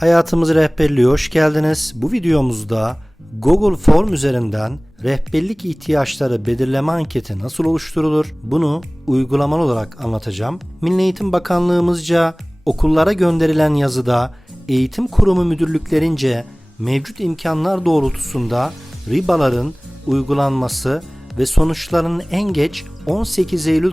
Hayatımız Rehberliğe hoş geldiniz. Bu videomuzda Google Form üzerinden rehberlik ihtiyaçları belirleme anketi nasıl oluşturulur? Bunu uygulamalı olarak anlatacağım. Milli Eğitim Bakanlığımızca okullara gönderilen yazıda eğitim kurumu müdürlüklerince mevcut imkanlar doğrultusunda ribaların uygulanması ve sonuçlarının en geç 18 Eylül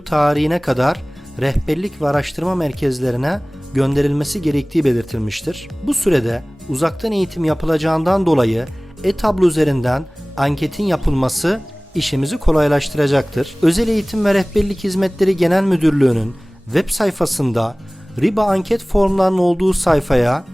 tarihine kadar rehberlik ve araştırma merkezlerine gönderilmesi gerektiği belirtilmiştir. Bu sürede uzaktan eğitim yapılacağından dolayı e-tablo üzerinden anketin yapılması işimizi kolaylaştıracaktır. Özel Eğitim ve Rehberlik Hizmetleri Genel Müdürlüğü'nün web sayfasında RIBA anket formlarının olduğu sayfaya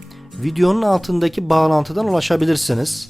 videonun altındaki bağlantıdan ulaşabilirsiniz.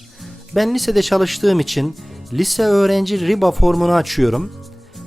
Ben lisede çalıştığım için lise öğrenci RIBA formunu açıyorum.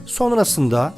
Sonrasında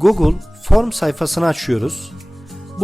Google form sayfasını açıyoruz.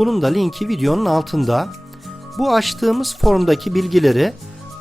Bunun da linki videonun altında. Bu açtığımız formdaki bilgileri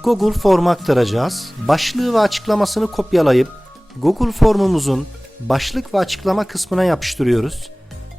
Google Form'a aktaracağız. Başlığı ve açıklamasını kopyalayıp Google Form'umuzun başlık ve açıklama kısmına yapıştırıyoruz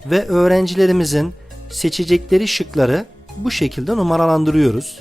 ve öğrencilerimizin seçecekleri şıkları bu şekilde numaralandırıyoruz.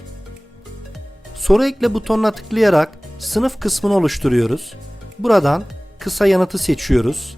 Soru ekle butonuna tıklayarak sınıf kısmını oluşturuyoruz. Buradan kısa yanıtı seçiyoruz.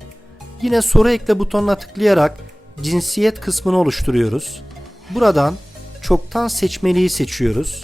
Yine soru ekle butonuna tıklayarak cinsiyet kısmını oluşturuyoruz. Buradan çoktan seçmeliyi seçiyoruz.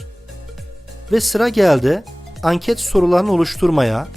Ve sıra geldi anket sorularını oluşturmaya.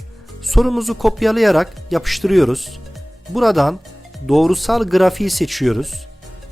Sorumuzu kopyalayarak yapıştırıyoruz. Buradan doğrusal grafiği seçiyoruz.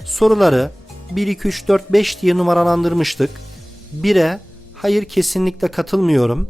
Soruları 1, 2, 3, 4, 5 diye numaralandırmıştık. 1'e hayır kesinlikle katılmıyorum.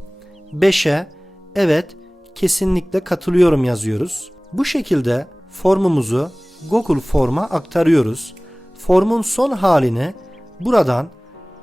5'e evet kesinlikle katılıyorum yazıyoruz. Bu şekilde formumuzu Google Form'a aktarıyoruz. Formun son halini buradan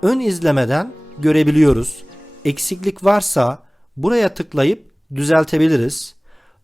ön izlemeden görebiliyoruz. Eksiklik varsa buraya tıklayıp düzeltebiliriz.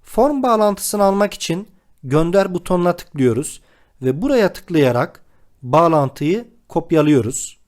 Form bağlantısını almak için gönder butonuna tıklıyoruz ve buraya tıklayarak bağlantıyı kopyalıyoruz.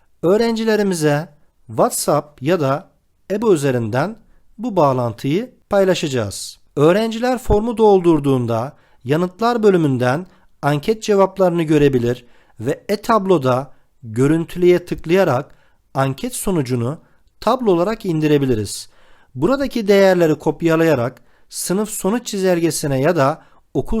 Öğrencilerimize WhatsApp ya da EBO üzerinden bu bağlantıyı paylaşacağız. Öğrenciler formu doldurduğunda yanıtlar bölümünden anket cevaplarını görebilir ve e-tabloda görüntüleye tıklayarak anket sonucunu tablo olarak indirebiliriz. Buradaki değerleri kopyalayarak sınıf sonuç çizelgesine ya da okul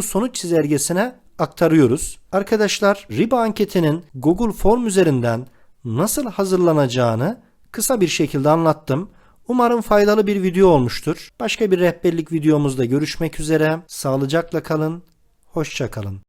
sonuç çizelgesine aktarıyoruz. Arkadaşlar RIBA anketinin Google Form üzerinden nasıl hazırlanacağını kısa bir şekilde anlattım. Umarım faydalı bir video olmuştur. Başka bir rehberlik videomuzda görüşmek üzere. Sağlıcakla kalın. Hoşça kalın.